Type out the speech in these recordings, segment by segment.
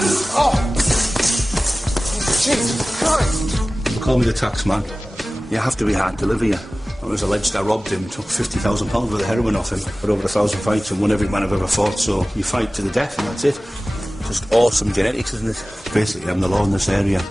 Oh! Jesus Christ! They call me the tax man. You have to be hard to live here. It was alleged I robbed him, took £50,000 worth of heroin off him, had over a thousand fights and won every man I've ever fought, so you fight to the death and that's it. Just awesome genetics, isn't it? Basically, I'm the law in this area.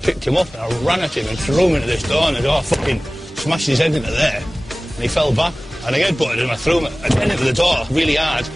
Picked him up and I ran at him and threw him into this door and the oh, door fucking smashed his head into there and he fell back and I headbutted him, I threw him again into the door really hard.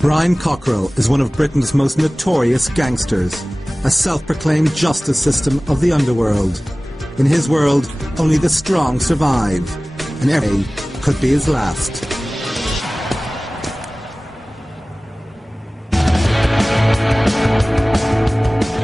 Brian Cockerill is one of Britain's most notorious gangsters, a self-proclaimed justice system of the underworld. In his world, only the strong survive, and every could be his last.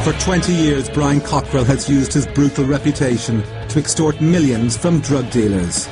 For 20 years, Brian Cockerill has used his brutal reputation to extort millions from drug dealers.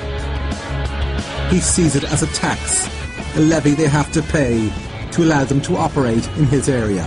He sees it as a tax, a levy they have to pay to allow them to operate in his area.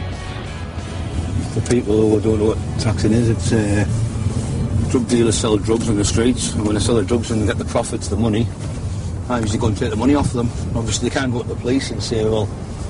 For people who don't know what taxing is, it's uh, drug dealers sell drugs on the streets, and when they sell the drugs and get the profits, the money, I usually go and take the money off them. Obviously, they can't go to the police and say, well,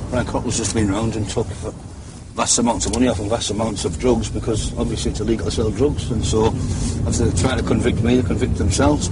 Brian Cockerill's just been round and took vast amounts of money off and vast amounts of drugs because obviously it's illegal to sell drugs, and so if they're trying to convict me, they convict themselves.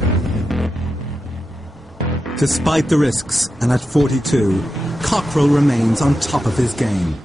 Despite the risks, and at 42, Cockerill remains on top of his game.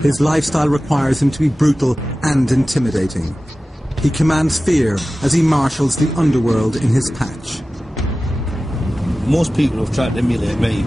His lifestyle requires him to be brutal and intimidating. He commands fear as he marshals the underworld in his patch. Most people have tried to emulate me.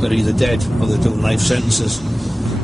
They're either dead or they're doing life sentences.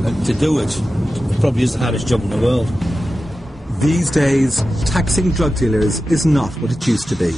And to do it, it probably is the hardest job in the world. These days, taxing drug dealers is not what it used to be.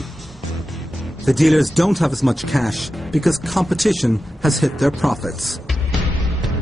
The dealers don't have as much cash because competition has hit their profits.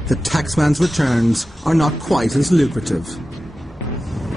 The taxman's returns are not quite as lucrative.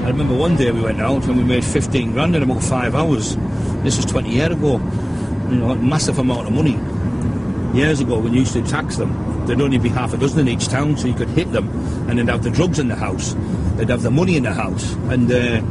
I remember one day we went out and we made 15 grand in about five hours. This was 20 years ago. You know, massive amount of money. Years ago, when you used to tax them, there'd only be half a dozen in each town, so you could hit them and they'd have the drugs in the house. They'd have the money in the house. And uh,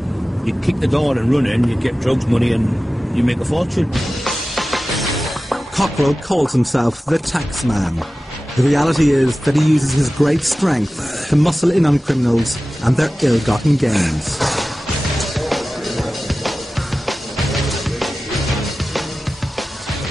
you'd kick the door and run in, you'd get drugs money and you make a fortune. Cockerill calls himself the Taxman. The reality is that he uses his great strength to muscle in on criminals and their ill-gotten gains.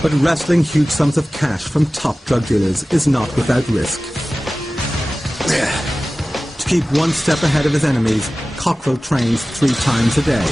But wrestling huge sums of cash from top drug dealers is not without risk. To keep one step ahead of his enemies, Cockerill trains three times a day.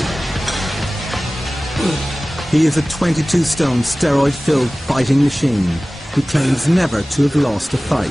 He is a 22-stone steroid-filled fighting machine who claims never to have lost a fight.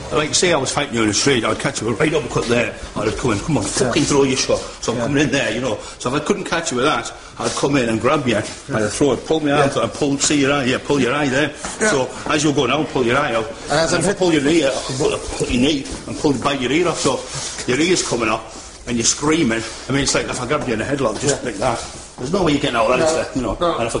Like, say I was fighting you on the street, I'd catch you right uppercut there. I'd come in, come on, fucking throw your shot. So I'm coming in there, you know. So if I couldn't catch you with that, I'd come in and grab you by the throat, pull me out, and pull, see your eye, yeah, pull your eye there. So as you're going out, pull your eye out. And as And I'm if I pull your ear, I pull, pull your knee and pull bite your ear off. So your ear's coming off and you're screaming. I mean, it's like if I grabbed you in a headlock, just like that. There's no way you're getting out of that, is there? You know. No. And if I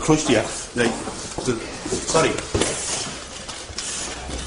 crushed you, like, the, sorry.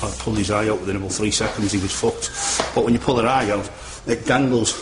I pulled his eye out within about three seconds, he was fucked. But when you pull an eye out, it dangles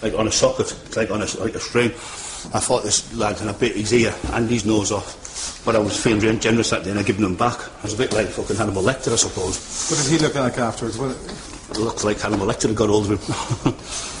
like on a socket, it's like on a, like a string. I thought this lad and I bit his ear and his nose off. But I was feeling very generous that day and I given him back. I was a bit like fucking Hannibal Lecter, I suppose. What did he look like afterwards? What, It looked like Hannibal Lecter had got hold of him.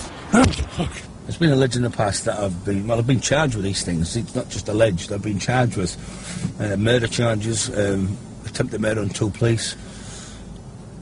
It's been alleged in the past that I've been, well, I've been charged with these things. It's not just alleged, I've been charged with uh, murder charges, um, attempted murder on two police,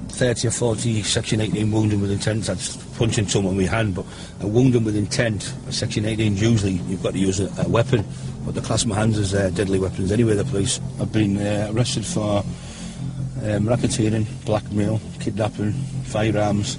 30 or 40 Section 18 wounding with intent. That's punching someone with hand, but a wounding with intent, Section 18 usually you've got to use a, a weapon, but the class my hands as uh, deadly weapons anyway, the police. I've been uh, arrested for um, racketeering, blackmail, kidnapping, firearms,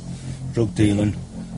drug dealing,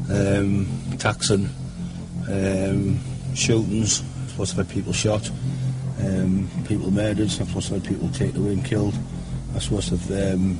um, taxing, um, shootings, supposed to have had people shot, um, people murdered, I'm supposed to have had people taken away and killed. I'm supposed to have um,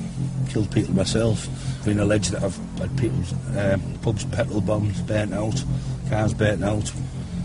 killed people myself. I've been alleged that I've had people's uh, pubs petrol bombs burnt out, cars burnt out.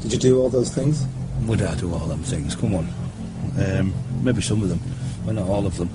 Did you do all those things? Would I do all them things? Come on. Um, maybe some of them, but not all of them.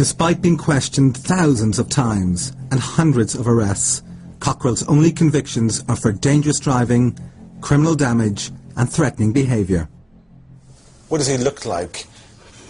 Despite being questioned thousands of times and hundreds of arrests, Cockerill's only convictions are for dangerous driving, criminal damage, and threatening behaviour. what does he look like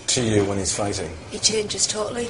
to you when he's fighting? He changes totally.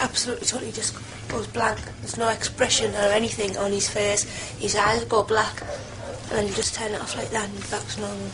absolutely totally just goes blank. There's no expression or anything on his face. His eyes go black, and then you just turn it off like that, and he's back to normal.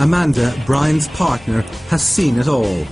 Amanda, Brian's partner, has seen it all.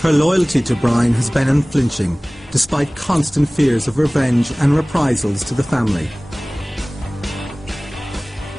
Her loyalty to Brian has been unflinching, despite constant fears of revenge and reprisals to the family.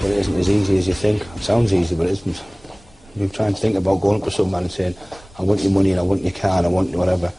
But it isn't as easy as you think. It sounds easy, but it isn't. You're trying to think about going up to some man and saying, I want your money and I want your car and I want whatever.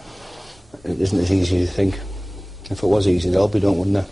It isn't as easy as you think. If it was easy, they'd all be done, wouldn't they?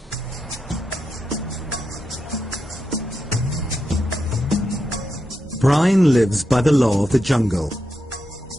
Brian lives by the law of the jungle.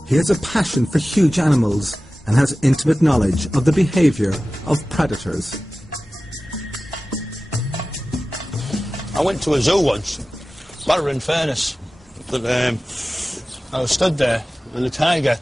He has a passion for huge animals and has intimate knowledge of the behaviour of predators. I went to a zoo once, Barrow in Furness. But, um, I was stood there and the tiger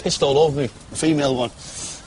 pissed all over me, a female one.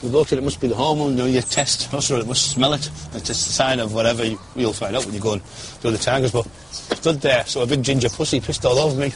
We looked at it, must be the hormone, you know, you test, also it must smell it. It's just a sign of whatever you, you'll find out when you go and do the tigers. But stood there, so a big ginger pussy pissed all over me.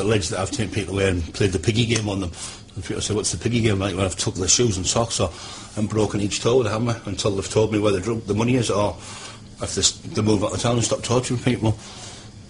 alleged that I've taken people away and played the piggy game on them. And people say, what's the piggy game like? Well, I've took their shoes and socks off and broken each toe with a hammer until they've told me where the, the money is or if they, they move out of town and stop torturing people.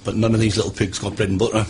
But none of these little pigs got bread and butter.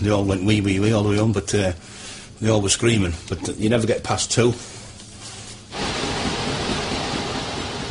They all went wee, wee, wee all the way on, but uh, they all were screaming. But uh, you never get past two.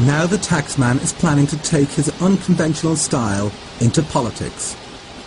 Now the taxman is planning to take his unconventional style into politics.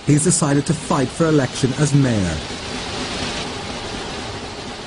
He's decided to fight for election as mayor.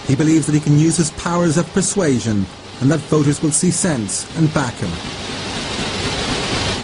He believes that he can use his powers of persuasion and that voters will see sense and back him.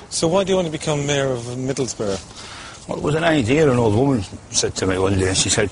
So why do you want to become mayor of Middlesbrough? Well, it was an idea an old woman said to me one day. She said,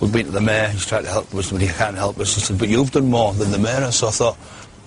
we've been to the mayor, he's tried to help us, but he can't help us. She said, but you've done more than the mayor. So I thought,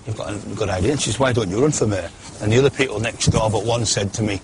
you've got a good idea. And she said, why don't you run for mayor? And the other people next door but one said to me,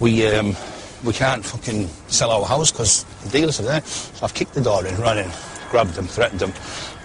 we, um, we can't fucking sell our house because the dealers are there. So I've kicked the door in, ran in, grabbed them, threatened them,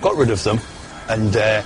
got rid of them, and uh,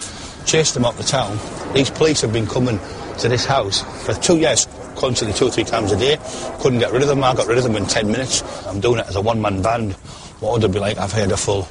chased them up the town. These police have been coming to this house for two years, constantly two or three times a day. Couldn't get rid of them. I got rid of them in ten minutes. I'm doing it as a one-man band. What would it be like? I've had a full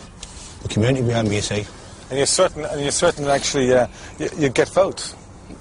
the community behind me, you see. And you're certain, and you're certain that actually uh, you, you get votes.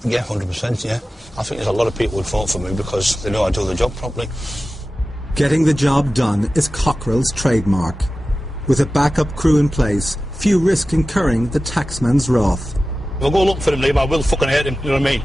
Yeah, 100%, yeah. I think there's a lot of people who would vote for me because they know I do the job properly. Getting the job done is Cockerill's trademark. With a backup crew in place, few risk incurring the taxman's wrath. If I go look for him, Liam, I will fucking hurt him, you know what I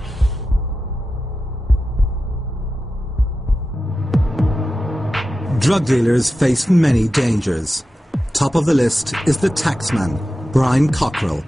mean? Drug dealers face many dangers. Top of the list is the taxman, Brian Cockerill.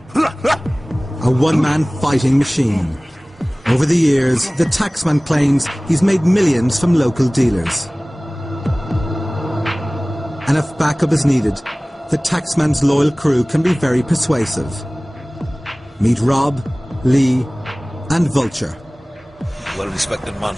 a one-man fighting machine. Over the years, the taxman claims he's made millions from local dealers. And if backup is needed, the taxman's loyal crew can be very persuasive. Meet Rob, Lee, and Vulture. Well-respected man.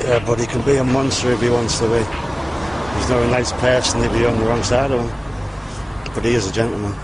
Yeah, but he can be a monster if he wants to be. He's not a nice person if you're on the wrong side of him. But he is a gentleman.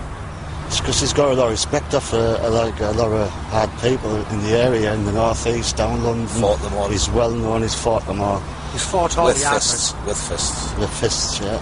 It's because he's got a lot of respect for uh, a, like, a lot of hard people in the area, in the northeast, down London. Fought them all. He's well known, he's fought them all. He's fought all With the fists. With fists. With fists, yeah.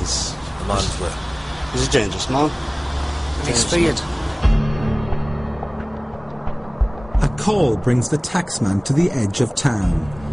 And he's, The man's way. he's a dangerous man. And he's Dangerous feared. A call brings the taxman to the edge of town,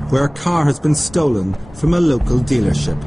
where a car has been stolen from a local dealership.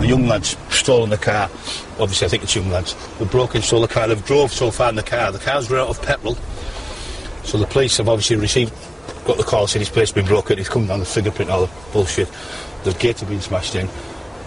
The young lads stolen the car. Obviously, I think it's young lads. They broke in, stole the car. They've drove so far in the car. The car's run out of petrol. So the police have obviously received, got the call, said his place has been broken. He's come down the fingerprint, all the bullshit. The gate have been smashed in.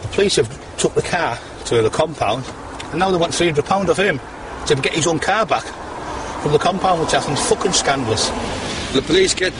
The police have took the car to the compound, and now they want £300 of him to get his own car back from the compound, which I think is fucking scandalous. The police get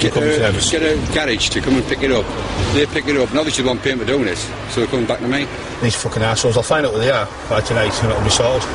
get a, get a garage to come and pick it up. They pick it up, and obviously they won't pay for doing this, so they're coming back to me. These fucking assholes. I'll find out where they are by tonight and it'll be solved.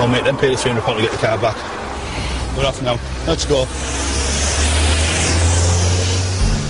I'll make them pay the £300 to get the car back. We're off now. Let's go.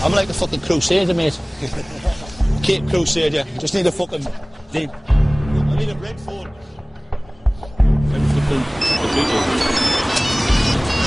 I'm like a fucking crusader, mate. Cape Crusader. Just need a fucking... Need, I need a red phone.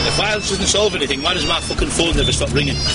If violence doesn't solve anything, why does my fucking phone never stop ringing?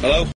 Hello?